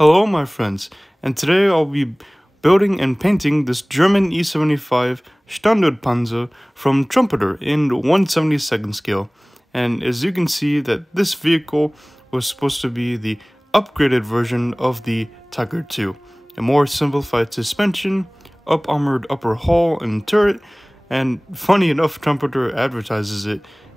Hello my friends, and today I'll be building and painting this German E75 Standardpanzer from Trumpeter in 172nd scale. And as you can see that this vehicle was supposed to be the upgraded version of the Tiger II. A more simplified suspension, up armored upper hull and turret, and funny enough Trumpeter advertises it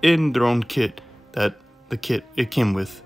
in their own kit that the kit it came with,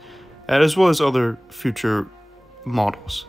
as well as other future models.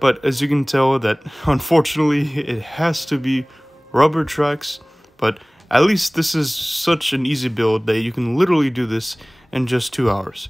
But as you can tell that unfortunately it has to be rubber tracks, but at least this is such an easy build that you can literally do this in just two hours.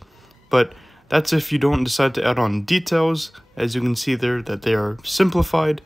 But that's if you don't decide to add on details, as you can see there that they are simplified,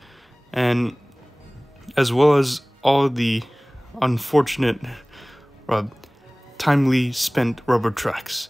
and as well as all the unfortunate uh, timely spent rubber tracks.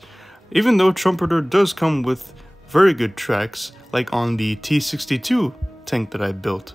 Even though Trumpeter does come with very good tracks, like on the T62 tank that I built,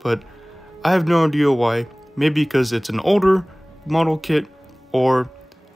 but I have no idea why. Maybe because it's an older model kit, or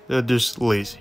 they're just lazy.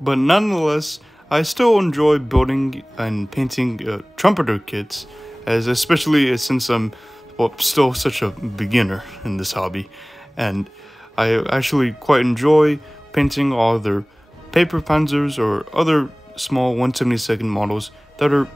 But nonetheless, I still enjoy building and painting uh, trumpeter kits, as especially since I'm well, still such a beginner in this hobby, and I actually quite enjoy painting all their paper panzers or other small 172nd models that are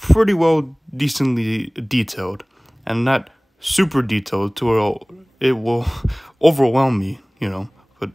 pretty well decently detailed and not super detailed to where it will overwhelm me, you know. But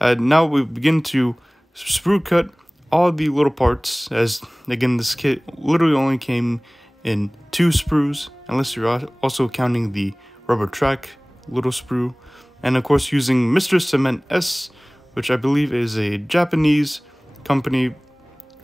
uh, now we begin to sprue cut all the little parts as again this kit literally only came in two sprues unless you're also counting the rubber track little sprue and of course using Mr. Cement S which I believe is a Japanese company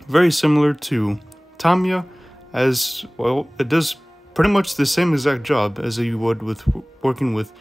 very similar to Tamiya as well it does pretty much the same exact job as you would with working with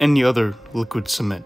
any other liquid cement.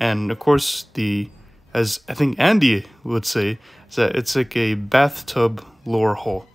And of course the as I think Andy would say is that it's like a bathtub lower hull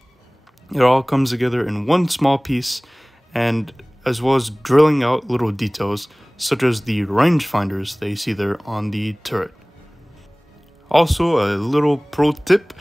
it all comes together in one small piece and as well as drilling out little details such as the rangefinders you see there on the turret. Also a little pro tip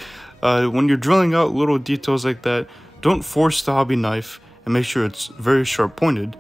uh, when you're drilling out little details like that don't force the hobby knife and make sure it's very sharp pointed,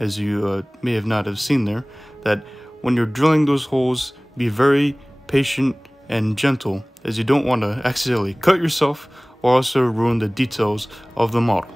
as you uh, may have not have seen there, that when you're drilling those holes, be very patient and gentle, as you don't want to accidentally cut yourself or also ruin the details of the model.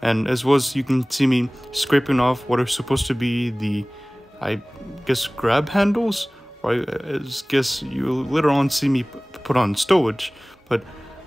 And as well you can see me scraping off what are supposed to be the, I guess, grab handles, or I guess you later on see me put on stowage, but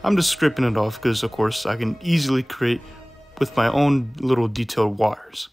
I'm just scraping it off because of course I can easily create with my own little detailed wires.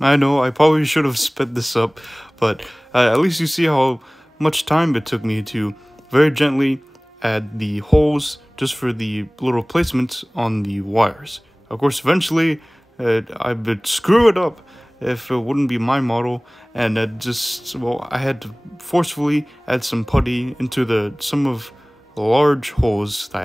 I know, I probably should have sped this up, but uh, at least you see how much time it took me to very gently add the holes just for the little placements on the wires. Of course, eventually I would screw it up if it wouldn't be my model. And it just well I had to forcefully add some putty into the some of the large holes that I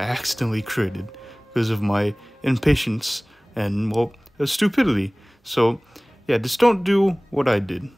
accidentally created because of my impatience and well uh, stupidity. So yeah just don't do what I did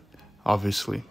obviously.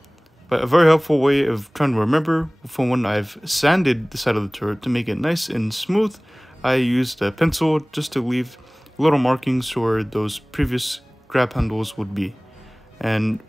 But a very helpful way of trying to remember from when I've sanded the side of the turret to make it nice and smooth I used a pencil just to leave little markings where those previous grab handles would be. And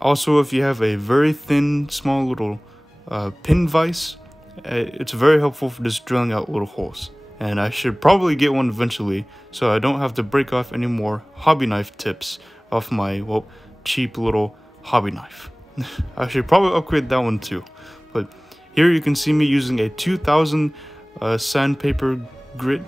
also if you have a very thin, small little uh, pin vise, uh, it's very helpful for just drilling out little holes. And I should probably get one eventually so I don't have to break off any more hobby knife tips off my, well, cheap little hobby knife. I should probably upgrade that one too. But here you can see me using a 2000 uh, sandpaper grit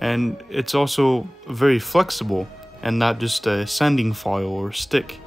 and it's also very flexible and not just a sanding file or stick.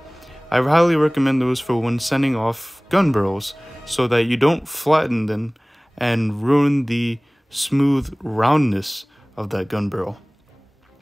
I highly recommend those for when sanding off gun barrels so that you don't flatten them and ruin the smooth roundness of that gun barrel.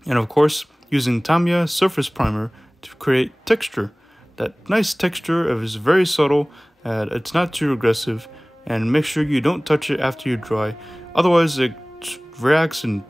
And of course, using Tamiya surface primer to create texture. That nice texture is very subtle, uh, it's not too aggressive, and make sure you don't touch it after you dry, otherwise it reacts and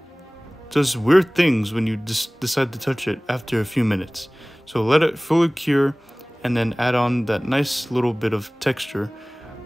does weird things when you just decide to touch it after a few minutes. So let it fully cure and then add on that nice little bit of texture.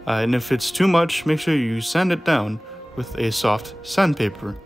Uh, and if it's too much, make sure you sand it down with a soft sandpaper.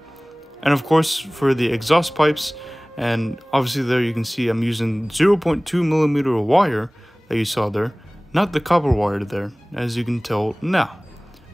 And of course, for the exhaust pipes, and obviously there you can see I'm using 0.2 millimeter wire that you saw there, not the copper wire there, as you can tell now.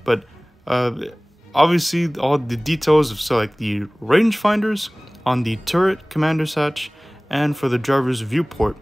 But uh, obviously all the details of so like the rangefinders on the turret commander's hatch and for the driver's viewport.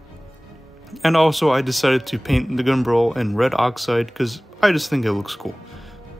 And also I decided to paint the gun barrel in red oxide because I just think it looks cool.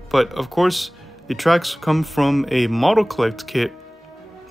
But of course, the tracks come from a model collect kit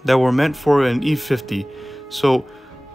that were meant for an E50, so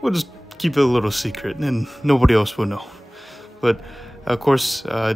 we'll just keep it a little secret and nobody else will know. But of course, uh,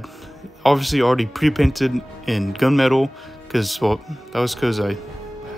obviously already pre-painted in gunmetal because, well, that was because I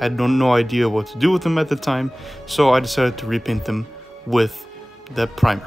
had no, no idea what to do with them at the time, so I decided to repaint them with that primer.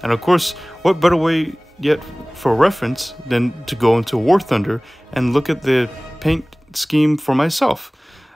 And of course, what better way yet for reference than to go into War Thunder and look at the paint scheme for myself.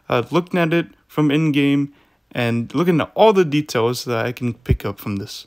Uh, looking at it from in-game and looking at all the details that I can pick up from this.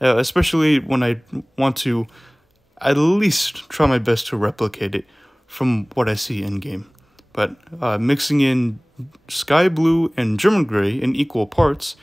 Uh, especially when I want to at least try my best to replicate it from what I see in-game. But uh, mixing in sky blue and German gray in equal parts,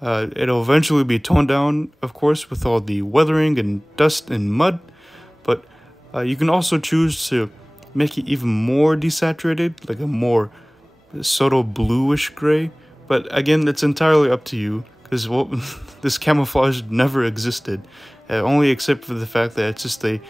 uh, it'll eventually be toned down, of course, with all the weathering and dust and mud, but uh, you can also choose to make it even more desaturated, like a more subtle bluish gray. But again, it's entirely up to you, because well, this camouflage never existed, uh, only except for the fact that it's just a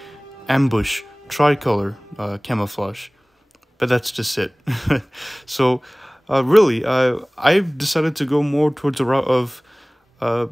ambush tricolor uh, camouflage. But that's just it. so, uh, really, uh, I've decided to go more towards a route of uh,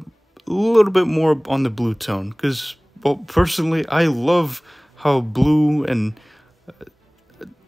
a little bit more on the blue tone, because well, personally, I love how blue and uh,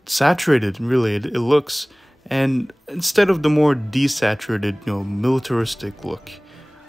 saturated, really, it, it looks. And instead of the more desaturated, you know, militaristic look.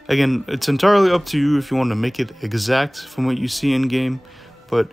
Again, it's entirely up to you if you want to make it exact from what you see in game, but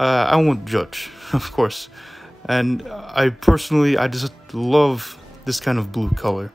uh, I won't judge, of course. And I personally, I just love this kind of blue color,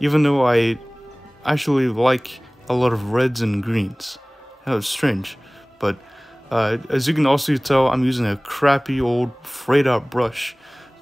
even though I actually like a lot of reds and greens. That was strange, but uh, as you can also tell, I'm using a crappy old frayed out brush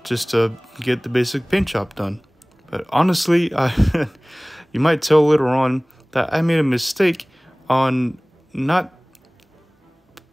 just to get the basic paint job done. But honestly, I, you might tell later on that I made a mistake on not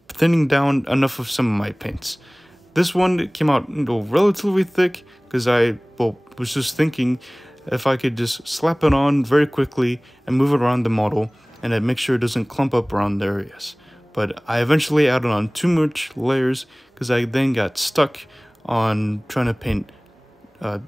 thinning down enough of some of my paints. This one came out you know, relatively thick because I well, was just thinking if I could just slap it on very quickly and move it around the model and then make sure it doesn't clump up around the areas. But I eventually added on too much layers because I then got stuck on trying to paint uh,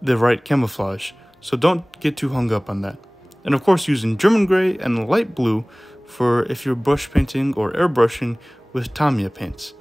the right camouflage. So don't get too hung up on that. And of course using German gray and light blue for if you're brush painting or airbrushing with Tamiya paints.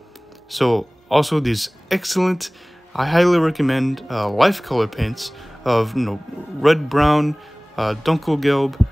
So also these excellent, I highly recommend uh, life color paints of you know red, brown, uh, dunkelgelb,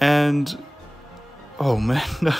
and oh man, I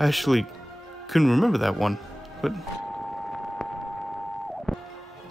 actually couldn't remember that one, but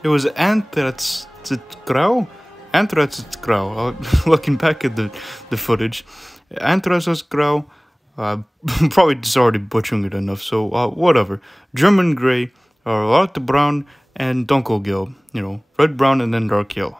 it was Anthrazitgrau Anthrazitgrau, uh, looking back at the, the footage, Anthrazitgrau, uh, probably just already butchering it enough, so uh, whatever. German gray, uh, light brown, and dunkelgelb, you know, red, brown, and then dark yellow.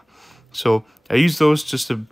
So I use those just to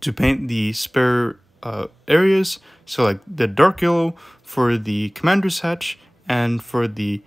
to paint the spare uh, areas. So like the dark yellow for the commander's hatch and for the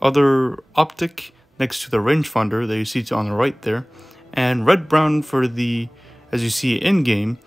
other optic next to the rangefinder that you see on the right there and red brown for the as you see in game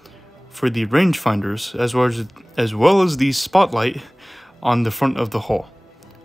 for the rangefinders as well as as well as the spotlight on the front of the hull.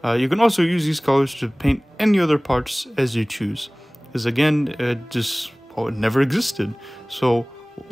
Uh, you can also use these colors to paint any other parts as you choose because again it just well, it never existed so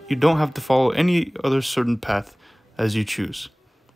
you don't have to follow any other certain path as you choose.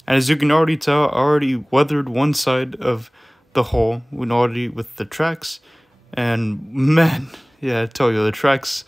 And as you can already tell, I already weathered one side of the hole hull already with the tracks and man yeah, I tell you, the tracks,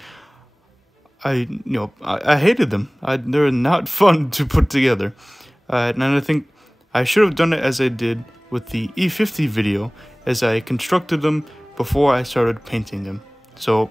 I, you know, I, I hated them. I, they're not fun to put together. Uh, and I think I should have done it as I did with the E50 video, as I constructed them before I started painting them. So,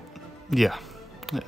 yeah,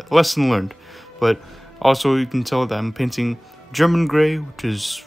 lesson learned. But also you can tell that I'm painting German gray, which is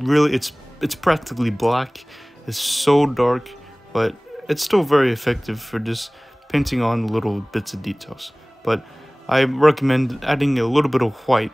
really, it's it's practically black. It's so dark, but it's still very effective for just painting on little bits of details. But I recommend adding a little bit of white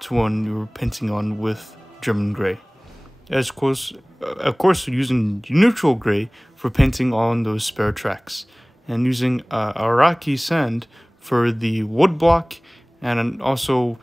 to when you're painting on with German gray. As course, uh, of course, using neutral gray for painting on those spare tracks, and using uh, Araki sand for the wood block, and also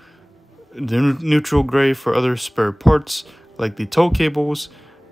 the neutral gray for other spare parts like the tow cables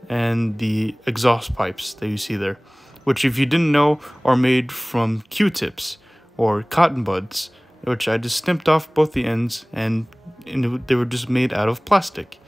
and the exhaust pipes that you see there, which if you didn't know are made from Q-tips or cotton buds, which I just snipped off both the ends and, and they were just made out of plastic.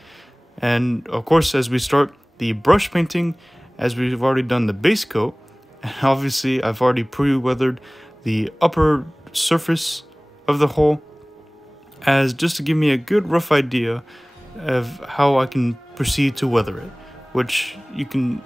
And of course, as we start the brush painting, as we've already done the base coat, and obviously I've already pre-weathered the upper surface of the hole as just to give me a good rough idea of how I can proceed to weather it, which you can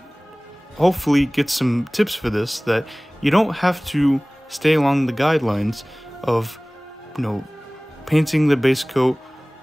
hopefully get some tips for this that you don't have to stay along the guidelines of, you know, painting the base coat,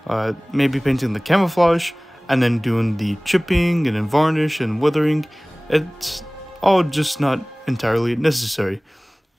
uh, maybe painting the camouflage, and then doing the chipping and then varnish and weathering. It's all just not entirely necessary,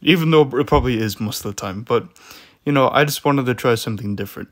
even though it probably is most of the time. But you know, I just wanted to try something different.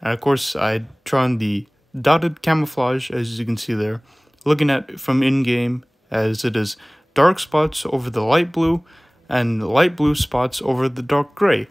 And of course, I tried the dotted camouflage, as you can see there, looking at from in-game, as it is dark spots over the light blue, and light blue spots over the dark gray.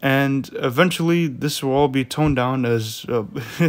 And eventually, this will all be toned down as uh,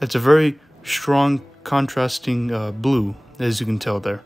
it's a very strong contrasting uh, blue, as you can tell there.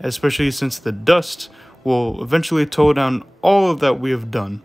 Especially since the dust will eventually tone down all of that we have done.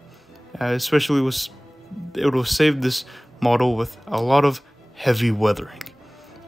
Uh, especially with it will save this model with a lot of heavy weathering.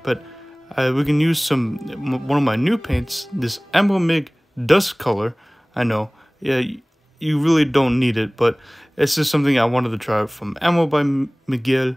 But uh, we can use some one of my new paints, this Mig dust color. I know, yeah, you really don't need it, but it's just something I wanted to try out from Ammo by Miguel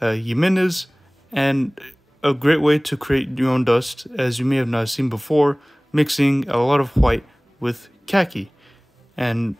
uh, Jimenez, and a great way to create your own dust, as you may have not seen before, mixing a lot of white with khaki. And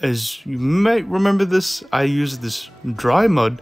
as you might remember this, I used this dry mud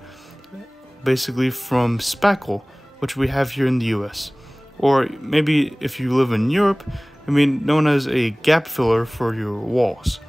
basically from spackle, which we have here in the US. Or maybe if you live in Europe, I mean, known as a gap filler for your walls.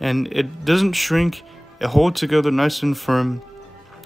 And it doesn't shrink, it holds together nice and firm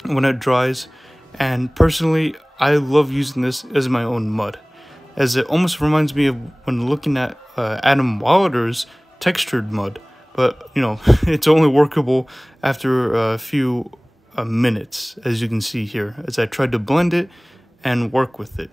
when it dries. And personally, I love using this as my own mud, as it almost reminds me of when looking at uh, Adam Wilder's textured mud. But, you know, it's only workable after a few uh, minutes, as you can see here, as I tried to blend it and work with it.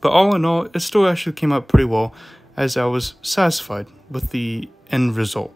But all in all, it still actually came out pretty well, as I was satisfied with the end result.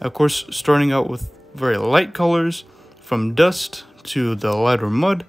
Of course, starting out with very light colors, from dust to the lighter mud,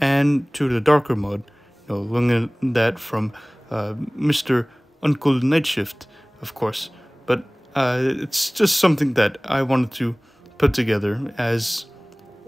and to the darker mud. You know, looking at that from uh, Mr. Uncle Nightshift, of course. But uh, it's just something that I wanted to put together as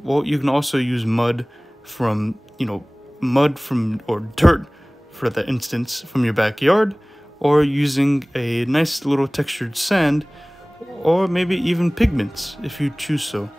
well, you can also use mud from, you know, mud from, or dirt, for the instance, from your backyard, or using a nice little textured sand, or maybe even pigments, if you choose so.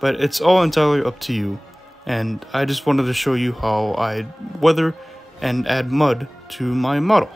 But it's all entirely up to you, and I just wanted to show you how I weather and add mud to my model.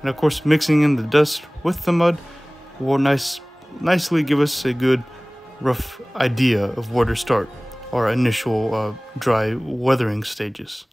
And of course, mixing in the dust with the mud will nice, nicely give us a good rough idea of where to start our initial uh, dry weathering stages.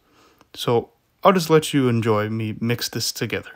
So I'll just let you enjoy me mix this together.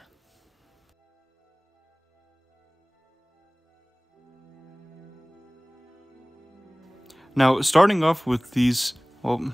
Now, starting off with these, well,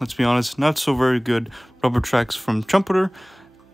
let's be honest, not so very good rubber tracks from Trumpeter,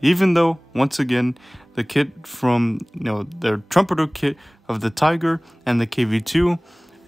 even though, once again, the kit from, you know, their Trumpeter kit of the Tiger and the KV2,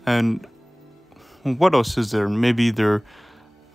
and what else is there? Maybe their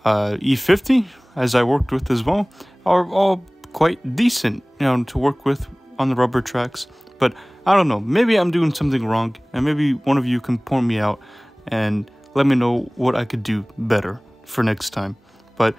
uh, E50, as I worked with as well, are all quite decent, you know, to work with on the rubber tracks. But I don't know, maybe I'm doing something wrong, and maybe one of you can point me out and let me know what I could do better for next time. But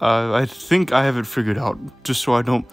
uh, I think I have it figured out, just so I don't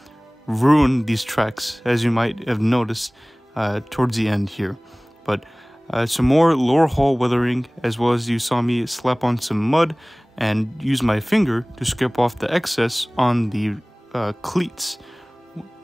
ruin these tracks, as you might have noticed uh, towards the end here. But uh, some more lower hull weathering, as well as you saw me slap on some mud and use my finger to scrape off the excess on the uh, cleats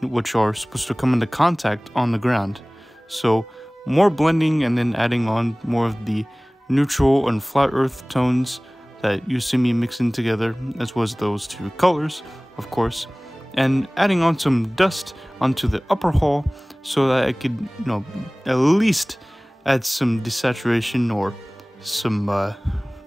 which are supposed to come into contact on the ground. So more blending and then adding on more of the neutral and flat earth tones that you see me mixing together, as well as those two colors, of course, and adding on some dust onto the upper hull so that I could, you know, at least add some desaturation or some uh,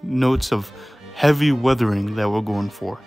notes of heavy weathering that we're going for,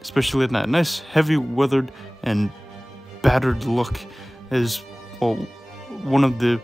especially that nice heavy weathered and battered look is well one of the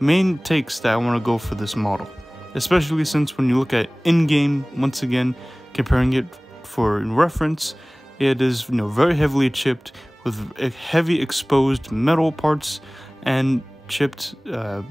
main takes that I want to go for this model. Especially since when you look at in-game, once again, comparing it for reference, it is you know very heavily chipped with heavy exposed metal parts and chipped uh,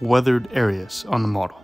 weathered areas on the model.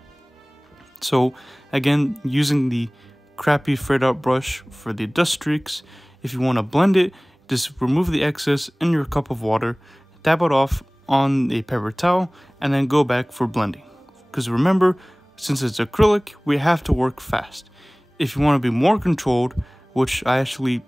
So again, using the crappy frayed out brush for the dust streaks, if you want to blend it, just remove the excess in your cup of water, dab it off on a paper towel, and then go back for blending. Because remember, since it's acrylic, we have to work fast. If you want to be more controlled, which I actually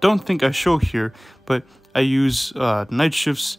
don't think I show here, but I use uh, Night Shift's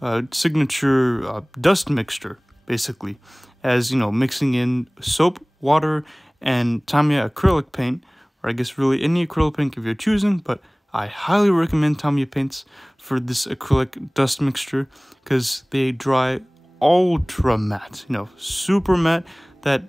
uh, signature uh, dust mixture, basically, as you know, mixing in soap, water, and Tamiya acrylic paint, or I guess really any acrylic paint if you're choosing, but I highly recommend Tamiya paints for this acrylic dust mixture because they dry ultra matte, you know, super matte that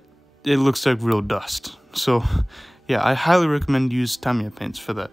it looks like real dust. So yeah, I highly recommend use Tamiya paints for that.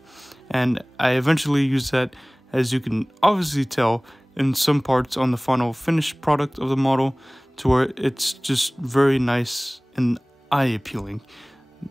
And I eventually use that as you can obviously tell in some parts on the final finished product of the model to where it's just very nice and eye appealing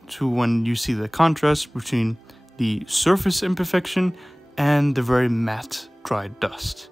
to when you see the contrast between the surface imperfection and the very matte dried dust.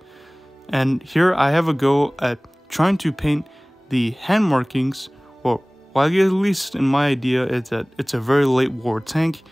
And here I have a go at trying to paint the hand markings, well, at least in my idea is that it's a very late war tank,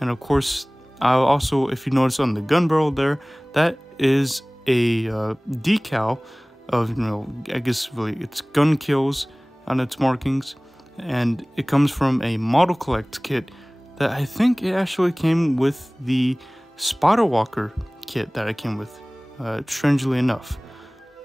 and of course, I also, if you notice on the gun barrel there, that is a uh, decal of, you know, I guess really it's gun kills on its markings, and it comes from a model collect kit that I think it actually came with the Spotter Walker kit that I came with, uh, strangely enough.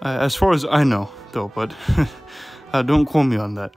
Uh, as far as I know, though, but uh, don't quote me on that.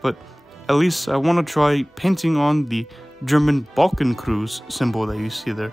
But at least I want to try painting on the German Balkenkreuz symbol that you see there,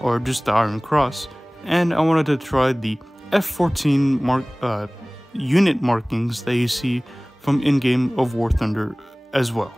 or just the Iron Cross. And I wanted to try the F-14 mark, uh, unit markings that you see from in-game of War Thunder as well.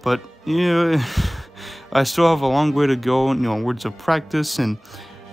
But, yeah, I still have a long way to go, you know, words of practice and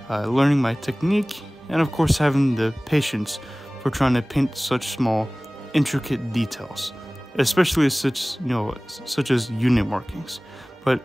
uh, learning my technique, and of course having the patience for trying to paint such small, intricate details, especially such, you know, such as unit markings. But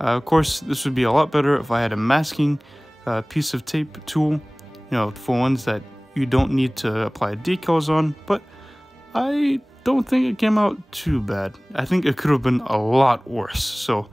uh, of course, this would be a lot better if I had a masking uh, piece of tape tool, you know, for ones that you don't need to apply decals on, but I don't think it came out too bad. I think it could have been a lot worse. So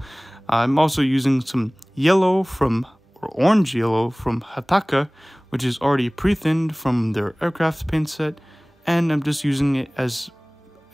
I'm also using some yellow from, or orange yellow from Hataka, which is already pre-thinned from their aircraft paint set, and I'm just using it as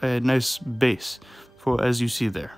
a nice base for as you see there.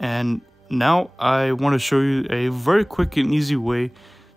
And now I want to show you a very quick and easy way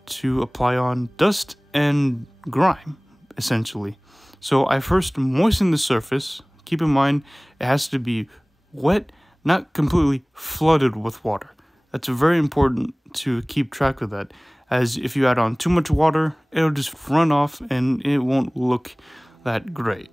to apply on dust and grime, essentially. So I first moisten the surface. Keep in mind, it has to be wet, not completely flooded with water. That's very important to keep track of that, as if you add on too much water, it'll just run off and it won't look that great,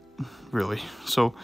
really. So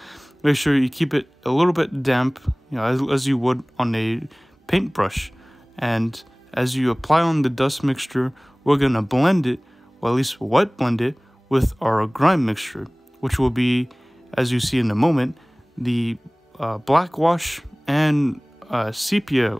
make sure you keep it a little bit damp, you know, as, as you would on a paintbrush. And as you apply on the dust mixture, we're gonna blend it, or at least wet blend it, with our grime mixture, which will be, as you see in a moment, the uh, black wash and uh, sepia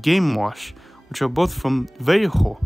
Game Wash, which are both from Vallejo,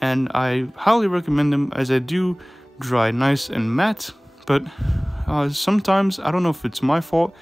and I highly recommend them as they do dry nice and matte, but uh, sometimes, I don't know if it's my fault,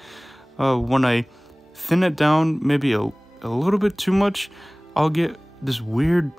uh, when I thin it down maybe a, a little bit too much, I'll get this weird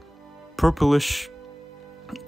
purplish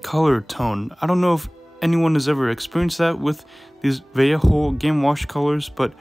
color tone. I don't know if anyone has ever experienced that with these Vallejo Game Wash colors, but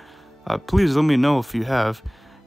uh, please let me know if you have.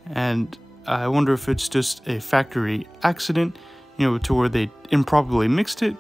And I wonder if it's just a factory accident, you know, to where they improperly mixed it,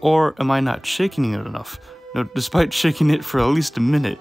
Or am I not shaking it enough? No, despite shaking it for at least a minute,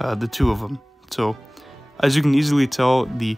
uh, the two of them. So, as you can easily tell, the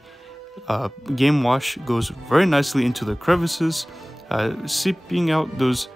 uh, game wash goes very nicely into the crevices, uh, seeping out those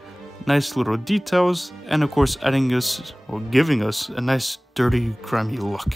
nice little details, and of course adding us, or giving us, a nice dirty, grimy look.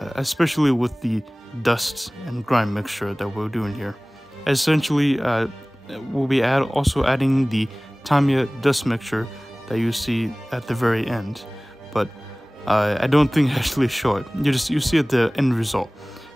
Uh, especially with the dust and grime mixture that we're doing here. Essentially, uh, we'll be add also adding the Tamiya dust mixture that you see at the very end, but uh, I don't think actually show it. You just you see at the end result,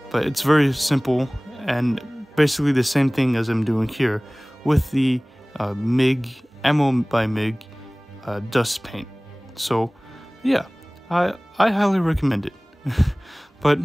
but it's very simple and basically the same thing as I'm doing here with the uh, MIG Ammo by MIG uh, dust paint. So yeah, I I highly recommend it. but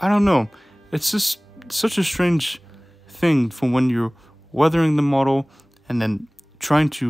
I don't know, it's just such a strange thing from when you're weathering the model and then trying to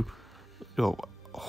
you know,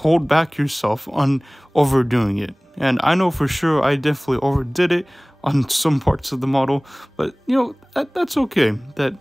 hold back yourself on overdoing it. And I know for sure I definitely overdid it on some parts of the model, but you know, that, that's okay. That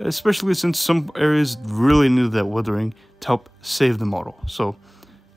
especially since some areas really need that weathering to help save the model. So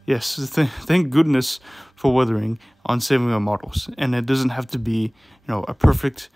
yes, th thank goodness for weathering on saving our models. And it doesn't have to be, you know, a perfect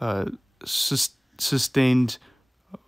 uh, sus sustained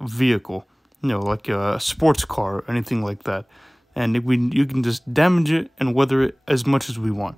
vehicle, you know, like a sports car or anything like that. And we, you can just damage it and weather it as much as we want.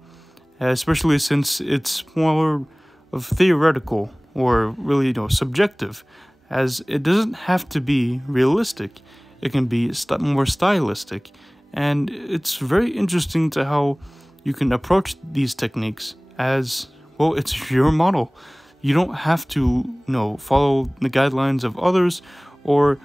especially since it's more of theoretical or really, you know, subjective, as it doesn't have to be realistic. It can be st more stylistic, and it's very interesting to how you can approach these techniques as well. It's your model. You don't have to, you know, follow the guidelines of others or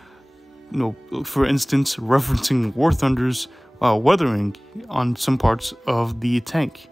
you know, for instance, referencing War Thunder's uh, weathering on some parts of the tank.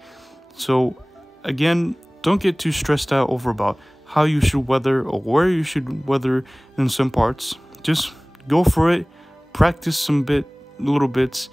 So, again, don't get too stressed out over about how you should weather or where you should weather in some parts. Just go for it, practice some bit, little bits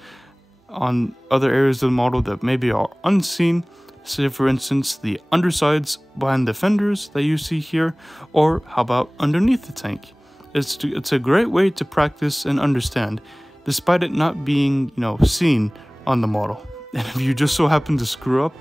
on other areas of the model that maybe are unseen. Say, for instance, the undersides behind the fenders that you see here, or how about underneath the tank? It's, to, it's a great way to practice and understand, despite it not being, you know, seen on the model. And if you just so happen to screw up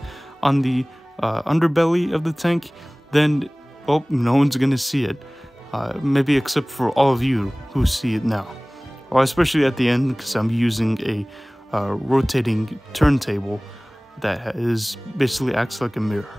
on the uh, underbelly of the tank, then, well, no one's gonna see it. Uh, maybe except for all of you who see it now. Or especially at the end, because I'm using a uh, rotating turntable that is basically acts like a mirror.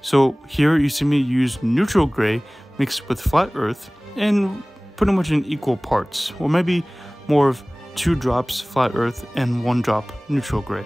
So here you see me use neutral gray mixed with flat earth and pretty much in equal parts, or maybe more of two drops flat earth and one drop neutral gray.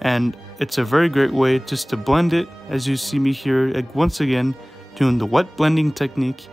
And it's a very great way just to blend it, as you see me here like once again doing the wet blending technique,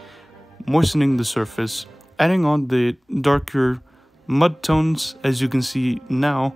moistening the surface, adding on the darker mud tones as you can see now,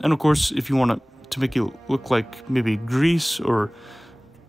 and of course if you want to make it look like maybe grease or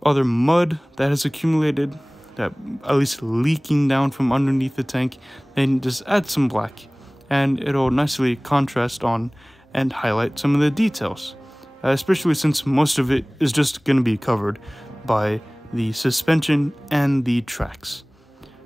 other mud that has accumulated, that at least leaking down from underneath the tank, then just add some black and it'll nicely contrast on and highlight some of the details, uh, especially since most of it is just going to be covered by the suspension and the tracks.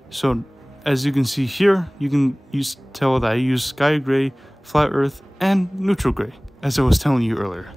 So as you can see here, you can use tell that I use sky gray, flat earth, and neutral gray, as I was telling you earlier.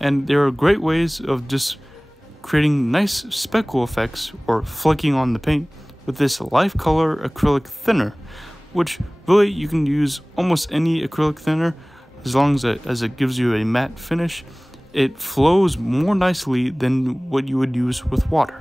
And there are great ways of just creating nice speckle effects or flecking on the paint with this life color acrylic thinner, which really you can use almost any acrylic thinner as long as it, as it gives you a matte finish. It flows more nicely than what you would use with water.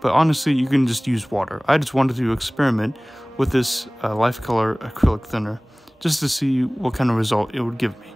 But honestly, you can just use water. I just wanted to experiment with this uh, life color acrylic thinner just to see what kind of result it would give me.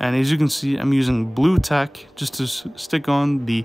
And as you can see, I'm using Blu Tack just to stick on the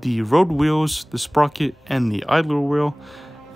the road wheels, the sprocket, and the idler wheel,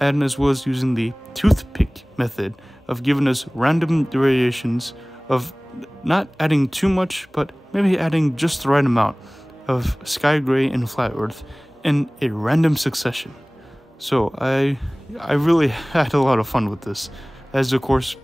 and as well as using the toothpick method of giving us random variations of not adding too much, but maybe adding just the right amount of sky gray and flat earth in a random succession. So I I really had a lot of fun with this, as of course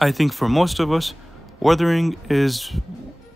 I think for most of us, weathering is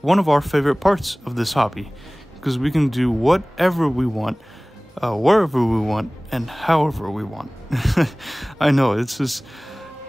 one of our favorite parts of this hobby because we can do whatever we want, uh, wherever we want, and however we want. I know it's just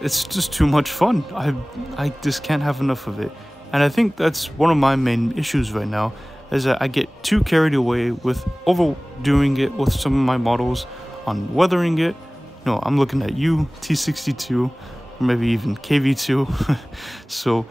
it's just too much fun. I I just can't have enough of it, And I think that's one of my main issues right now is that I get too carried away with overdoing it with some of my models on weathering it. No, I'm looking at you, T62, or maybe even KV2. so,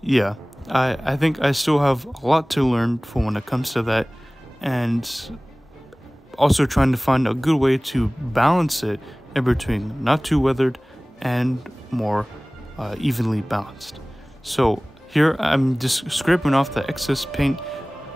yeah, I, I think I still have a lot to learn for when it comes to that. And also trying to find a good way to balance it in between not too weathered and more uh, evenly balanced. So here I'm just scraping off the excess paint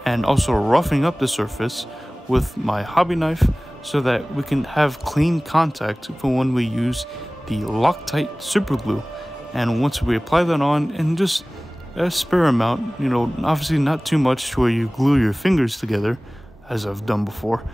and also roughing up the surface with my hobby knife so that we can have clean contact for when we use the Loctite super glue. And once we apply that on and just a spare amount, you know, obviously not too much to where you glue your fingers together, as I've done before,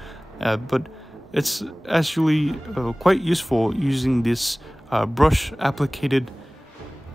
uh, but it's actually uh, quite useful using this uh, brush applicated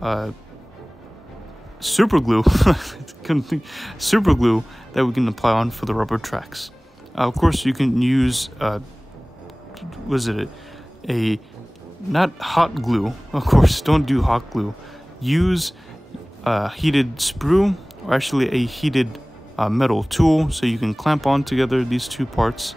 uh, super glue super glue that we can apply on for the rubber tracks. Uh, of course you can use uh, was it a, a not hot glue of course don't do hot glue. Use a heated sprue or actually a heated uh, metal tool so you can clamp on together these two parts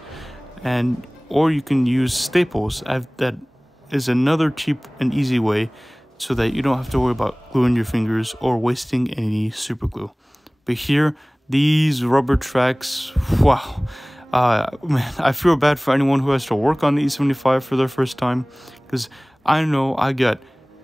and or you can use staples. I've, that is another cheap and easy way so that you don't have to worry about gluing your fingers or wasting any super glue. But here these rubber tracks wow. Uh, man, I feel bad for anyone who has to work on the E75 for their first time because I know I got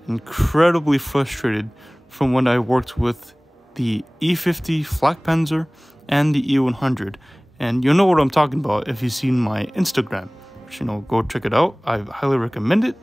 incredibly frustrated from when I worked with the E50 Flak Panzer and the E100 and you'll know what I'm talking about if you've seen my Instagram which, you know, go check it out. I highly recommend it.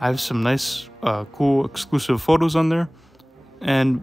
I have some nice, uh, cool, exclusive photos on there. And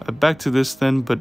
uh, back to this then, but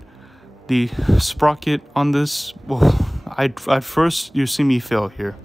the sprocket on this, well, I at first you see me fail here.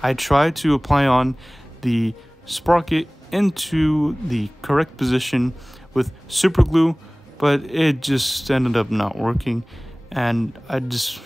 I tried to apply on the sprocket into the correct position with super glue, but it just ended up not working, and I just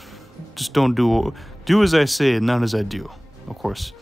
just don't do do as I say and not as I do, of course.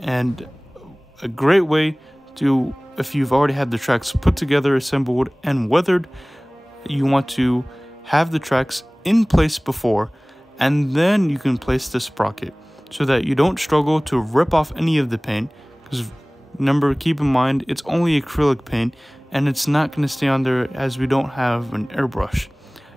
And a great way to, if you've already had the tracks put together, assembled, and weathered, you want to have the tracks in place before, and then you can place the sprocket so that you don't struggle to rip off any of the paint. Because remember, keep in mind, it's only acrylic paint, and it's not going to stay on there as we don't have an airbrush.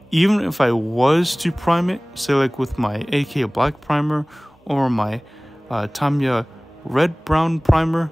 Even if I was to prime it, say like with my AK black primer or my uh, Tamiya red brown primer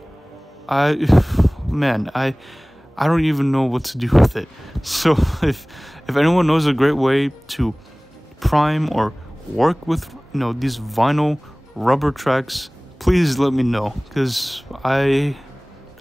i man i i don't even know what to do with it so if if anyone knows a great way to prime or work with you know these vinyl rubber tracks please let me know because i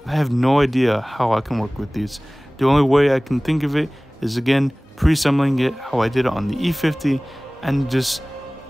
i have no idea how i can work with these. The only way i can think of it is again pre-assembling it how i did it on the e50 and just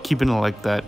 keeping it like that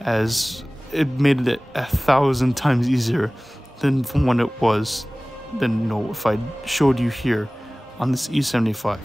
as it made it a thousand times easier than from when it was than you know if I showed you here on this E75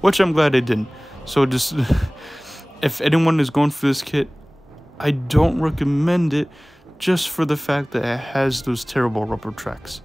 which I'm glad I didn't. So just if anyone is going for this kit I don't recommend it just for the fact that it has those terrible rubber tracks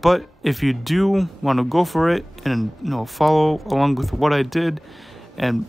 but if you do want to go for it and you know follow along with what I did and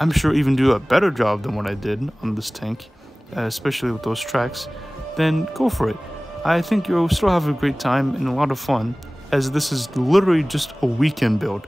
I'm sure even do a better job than what I did on this tank uh, especially with those tracks, then go for it. I think you'll still have a great time and a lot of fun, as this is literally just a weekend build.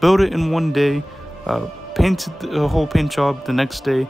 Build it in one day, uh, paint the whole paint job the next day,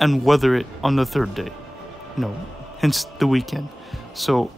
and weather it on the third day. You know, hence the weekend. So,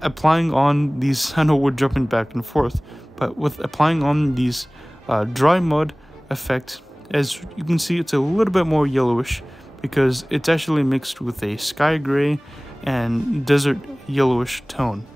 applying on these, I know we're jumping back and forth, but with applying on these uh, dry mud effect, as you can see, it's a little bit more yellowish because it's actually mixed with a sky gray and desert yellowish tone.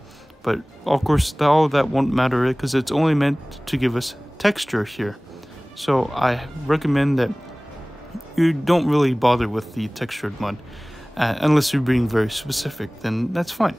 But of course, all of that won't matter because it's only meant to give us texture here. So I recommend that you don't really bother with the textured mud uh, unless you're being very specific, then that's fine.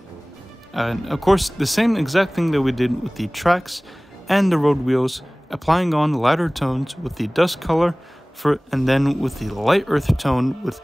And of course, the same exact thing that we did with the tracks and the road wheels, applying on lighter tones with the dust color for and then with the light earth tone with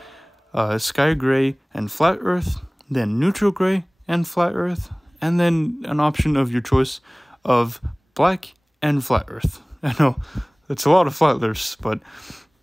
uh, sky gray and flat earth, then neutral gray and flat earth, and then an option of your choice of black and flat earth. I know it's a lot of flat lifts, but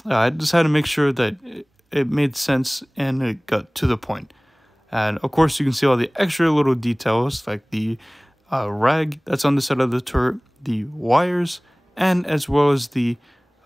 uh, I just had to make sure that it made sense and it got to the point. And of course, you can see all the extra little details like the uh, rag that's on the side of the turret, the wires, and as well as the,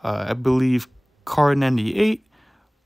uh, I believe, Kar 98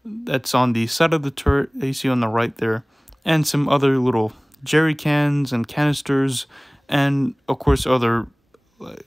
that's on the side of the turret that you see on the right there, and some other little jerry cans and canisters, and of course, other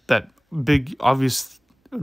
that big obvious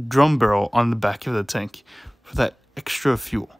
drum barrel on the back of the tank for that extra fuel.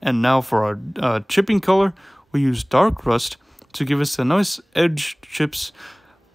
And now for our uh, chipping color, we use dark rust to give us a nice edge chips,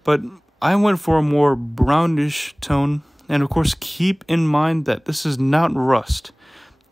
but I went for a more brownish tone. And of course, keep in mind that this is not rust.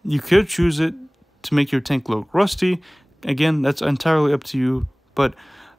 You could choose it to make your tank look rusty. Again, that's entirely up to you, but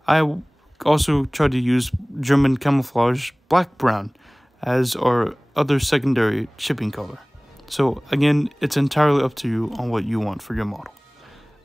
I also try to use German camouflage black brown as our other secondary chipping color. So again, it's entirely up to you on what you want for your model.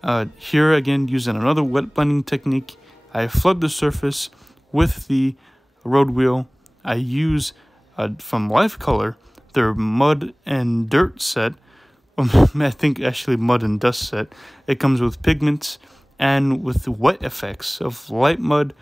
Uh, here again, using another wet blending technique, I flood the surface with the road wheel. I use uh, from Life Color their mud and dirt set. I think actually mud and dust set. It comes with pigments and with the wet effects of light mud,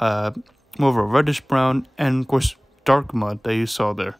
uh, more of a reddish brown, and of course dark mud that you saw there.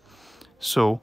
So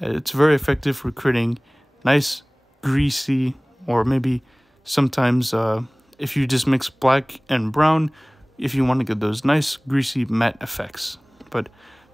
uh, it's very effective for creating nice, greasy, or maybe sometimes uh, if you just mix black and brown, if you want to get those nice, greasy, matte effects. But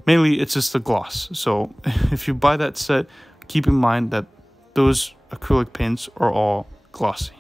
mainly it's just the gloss. So if you buy that set, keep in mind that those acrylic paints are all glossy.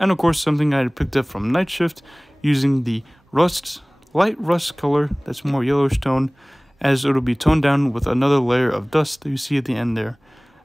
And of course, something I picked up from Night Shift using the rust, light rust color that's more yellowish tone as it'll be toned down with another layer of dust that you see at the end there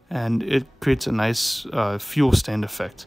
and it creates a nice uh, fuel stand effect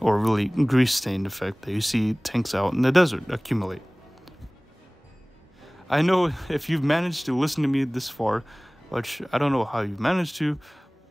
or really grease stained effect that you see tanks out in the desert accumulate. I know if you've managed to listen to me this far, which I don't know how you've managed to,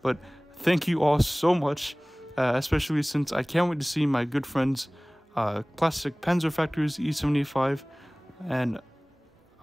but thank you all so much, uh, especially since I can't wait to see my good friends uh, PlastikPanzerFactory's E75 and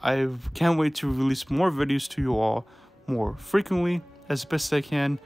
I can't wait to release more videos to you all more frequently as best I can,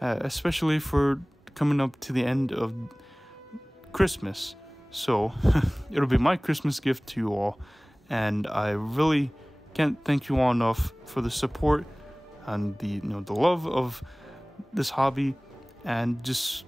uh, especially for coming up to the end of Christmas. So it'll be my Christmas gift to you all, and I really can't thank you all enough for the support and the you know the love of this hobby and just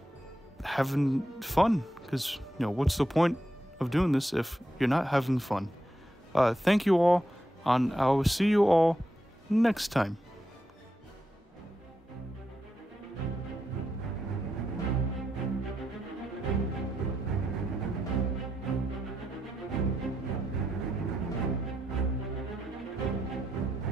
having fun because you know what's the point of doing this if you're not having fun uh, thank you all and I will see you all next time.